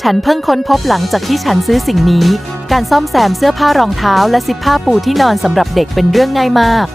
ฉันเพิ่งค้นพบหลังจากที่ฉันซื้อสิ่งนี้ การซ่อมแซมเสื้อผ้ารองเท้าและซิปผ้าปูที่นอนสำหรับเด็กเป็นเรื่องง่ายมาก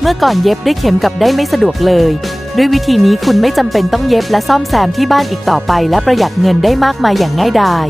เมื่อก่อนเย็บด้วยเข็มกับได้ไม่สะดวกเลย ด้วยวิธีนี้คุณไม่จำเป็นต้องเย็บและซ่อมแซมที่บ้านอีกต่อไป และประหยัดเงินได้มากมายอย่างง่ายดาย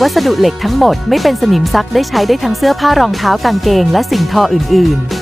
วัสดุเหล็กทั้งหมดไม่เป็นสนิมซักได้ใช้ได้ทั้งเสื้อผ้ารองเท้ากางเกง และสิ่งทออื่น ๆ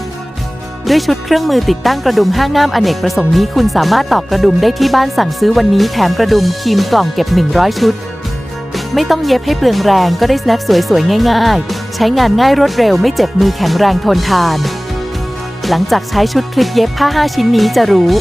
ด้วยชุดเครื่องมือติดตั้งกระดุมห้างง่ามอเนกประสงค์นี้คุณสามารถตอกกระดุมได้ที่บ้านสั่งซื้อวันนี้แถมกระดุมครีมกล่องเก็บ 100 ชุด ไม่ต้องเย็บให้เปลืองแรงก็ได้สแนปสวยๆ ง่าย ๆ ใช้งานง่ายรวดเร็วไม่เจ็บมือแข็งแรงทนทาน หลังจากใช้ชุดคลิปเย็บผ้า 5 ชิ้นนี้จะรู้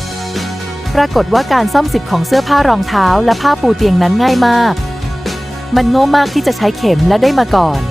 ปรากฏว่าการซ่อมสิบของเสื้อผ้ารองเท้าและผ้าปูเตียงนั้นง่ายมาก มันโง่มากที่จะใช้เข็มและได้มาก่อน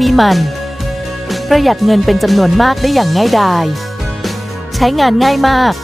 มีมัน ประหยัดเงินเป็นจำนวนมากได้อย่างง่ายดาย ใช้งานง่ายมาก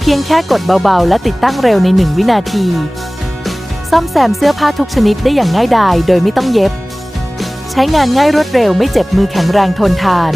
เพียงแค่กดเบาๆ และติดตั้งเร็วในหนึ่งวินาที ซ่อมแซมเสื้อผ้าทุกชนิดได้อย่างง่ายดายโดยไม่ต้องเย็บ ใช้งานง่ายรวดเร็วไม่เจ็บมือแข็งแรงทนทาน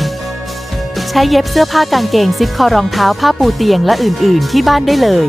ใช้เย็บเสื้อผ้ากางเกงซิปคอรองเท้าผ้าปูเตียงและอื่นๆ ที่บ้านได้เลย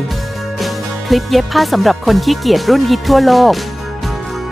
คลิปเย็บผ้าสำหรับคนขี้เกียจรุ่นฮิตทั่วโลก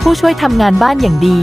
ผู้ช่วยทำงานบ้านอย่างดี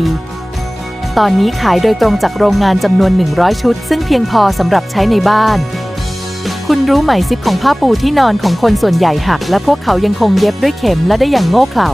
ตอนนี้ขายโดยตรงจากโรงงานจำนวน 100 ชุด ซึ่งเพียงพอสำหรับใช้ในบ้าน คุณรู้ไหมซิปของผ้าปูที่นอนของคนส่วนใหญ่หัก และพวกเขายังคงเย็บด้วยเข็มและได้อย่างโง่เขลา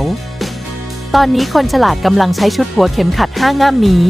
ตอนนี้คนฉลาดกำลังใช้ชุดหัวเข็มขัดห้าง่ามนี้